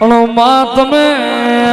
પણ માં તમે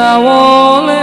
આવો ને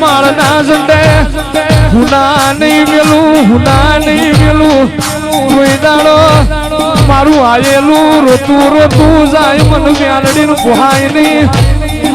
માળના ઝંડે. હુના નહીં મેલું હુના નહીં મેલું કોઈ દાડો મારું આયેલું રોતું રોતું જાય મન વ્યાલડી પોહાય નહીં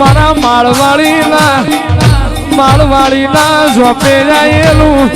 મારા માળવાળીના માળવાળીના ઝોપે જાયેલું.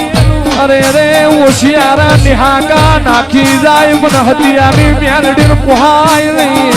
અરે રે ઓશિયારા નિહાકા નાખી જાય મન હતિયાની વ્યાલડી પોહાય નહીં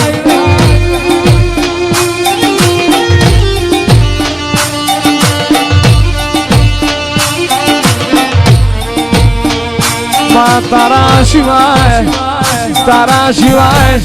તારા શિવાય તારા શિવાય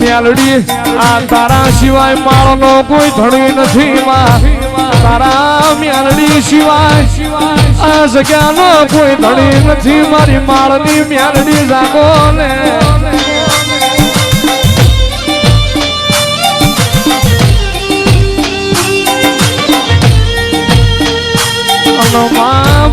મેલડી, આ તારા શિવાય માળનો કોઈ ધણી નથી માં. તારા મેલડી શિવાય આ જગ્યાનો કોઈ ધણી નથી મારી માળની મેલડી જાગો ને.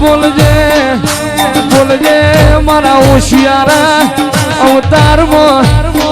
બોલજે બોલજે મારા હોશિયારા. અવતારમાં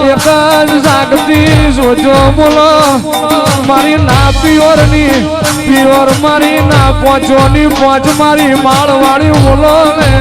એક જ જાગતી જોજો બોલો. મારી ના પિયોરની પિયોર મારી ના પોચો ની પોચ મારી માળ વાળી બોલો ને.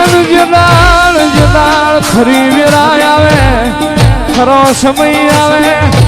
અને જે દાળ જે દાળ ખરી વેરાય આવે, ખરો સમય આવે.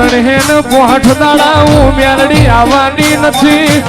તણહેન પોઠ દાડા હું મેલડી આવવાની નથી.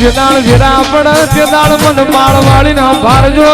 જે દાળ વેરા પડ તે દાળ મન માળ વાળી ના ભારજો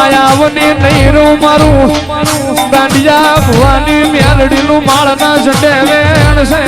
આયાવની નહીં રૂ મારું. દાંડિયા ભવાની મેલડી નું માળ ના ઝંડે વેણ છે.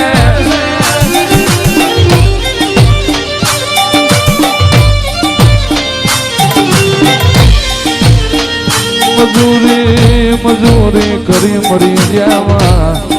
મજૂરી મજૂરી કરી મરી જવા.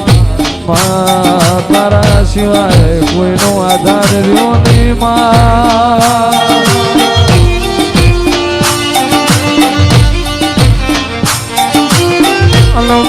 માં તારા સિવાય કોઈનો આધાર રહ્યો નહીં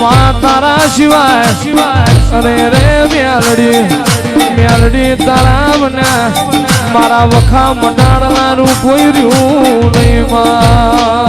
માં તારા સિવાય અરે રે મ્યાલડી મ્યાલડી તારા બના મારા વખા મનાડનારું કોઈ રહ્યું નહીં માં.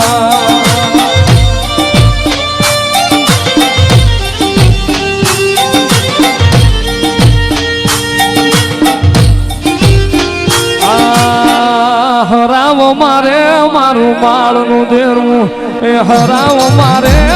મારું બાળનું દેરું એ હરાવ મારે.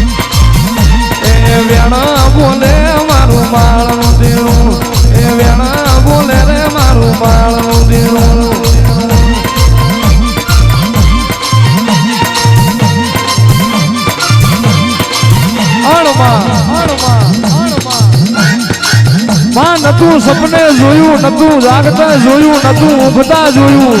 માં નતું સપને જોયું નતું જાગતા જોયું નતું ઊંઘતા જોયું.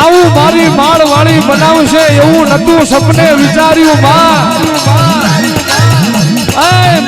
આવું મારી માળ વાળી બનાવશે એવું નતું સપને વિચાર્યું માં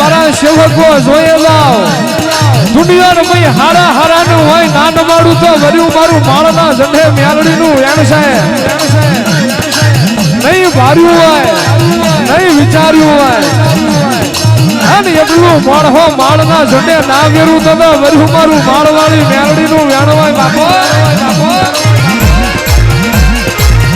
મારા સેવકો જોઈએ લાવ. દુનિયાનું હારા હારાનું હોય નાન માડું તો વર્યું મારું માળના જંડે મ્યાલડીનું એમ છે નહીં ભાર્યું હોય, નહીં વિચાર્યું હોય. અને એટલું માળહો માળના જોડે ના વેરું તો વર્યું મારું માળવાળી મેલડીનું વેણ બાપો.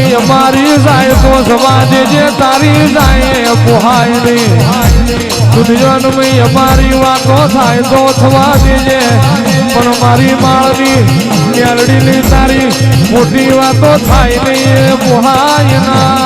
દુનિયાનું મારી જાય તો સમાજ જે તારી જાય પોહાય નહીં દુનિયાનું અમારી વાતો થાય તો થવા દેજે. પણ મારી માળની મેલડીની તારી, મોટી વાતો થાય નહીં પુહાય ના.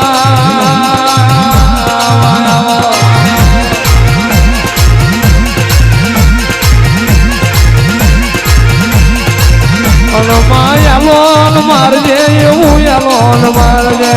એલોન મારજે, એવું એલોન મારજે.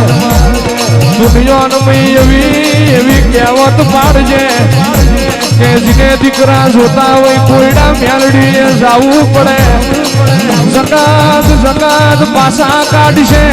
દુનિયોન મય એવી એવી કહેવત મારજે કે જીને દીકરા જોતા હોય કોયડા મેલડીએ જાવું પડે. સકાત સકાત પાસા કાઢશે.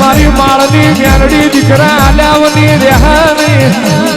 મારી માળની મેલડી દીકરા આલ્યાવની રહેવાની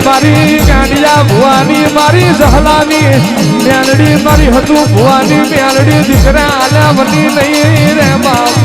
મારી ગાંડિયા ભુવાની, મારી સહલાની મેલડી મારી હતું ભુવાની મેલડી દીકરા આલ્યાવની નહીં રે બાપ.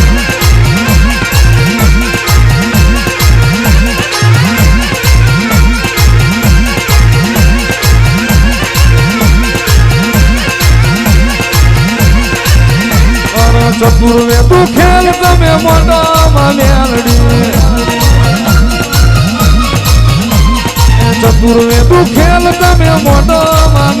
ચતુર્વે તું ખેલ તમે તમે મોઢામાં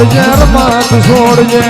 મોડજે રમત છોડજે.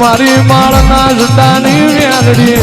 મારી માળના જતાની મેલડી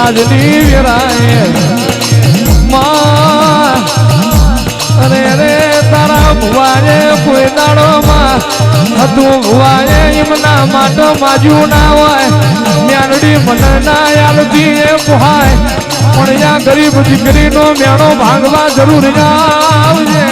આજની વેરાયમાં. અરે રે તારા ભુવાએ કોઈ દાડોમાં તું ભુવાએ એમના માટો માજ્યું ના હોય. મ્યાનડી મને ના યાદથી એ ભુહાય પણ યા ગરીબ દીકરીનો મેણો ભાંગવા જરૂર આવજે.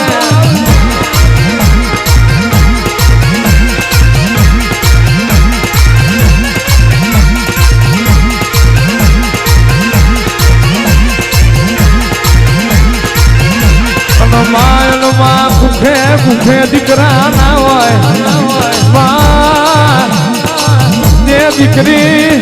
દીકરી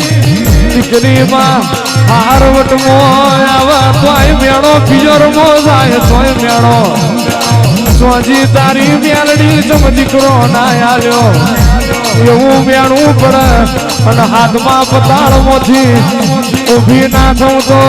દીકરીમાં હારવટ મો આવે તોય મેળો પિયરમો જાય તોય મેળો સોજી તારી મેળડી જમ દીકરો ના આવ્યો એવું મેળવું પડે અને હાથમાં પતાળમાંથી ઊભી ના થઉં તો,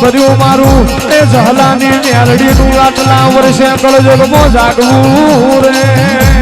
બધું મારું એ જહલાની મેલડીનું આટલા વર્ષે કળજગમાં જાગવું રે.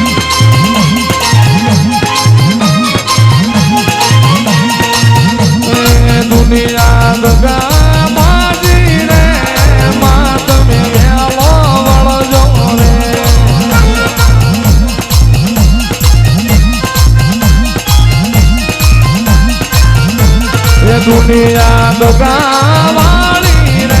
એ દુનિયા દગા વાળી રે.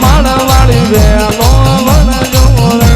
માળવાળી વેલો વળજો રે.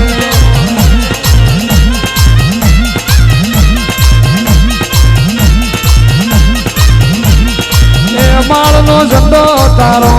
એ માળનો ઝંડો તારો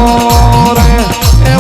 રે. એ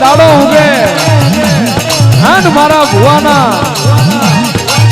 દાડો ઉગે. આંડ મારા ભુવાના.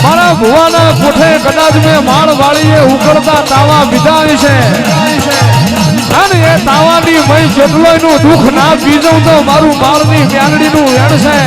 મારા ભુવાના કોઠે કદાચ મેં માળ વાળીએ ઉકળતા તાવા વિધાવી છે. અને એ તાવાની મય જેટલો એનું દુઃખ ના પીજવું તો મારું માળની મ્યાનડીનું વેણ છે.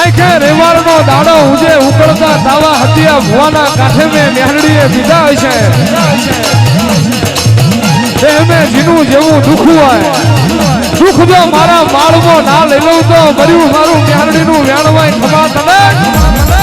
આખે રેવાળ નો દાડો ઉજે ઉકળતા તાવા હતિયા ભુવાના કાંઠે મેં મ્યાંગડીએ વિધાય છે. જીનું જેવું દુઃખ હોય. દુઃખ જો મારા માળમાં ના લઈ લઉં તો ભર્યું મારું મ્યાનડીનું વેણવાય ખબર તને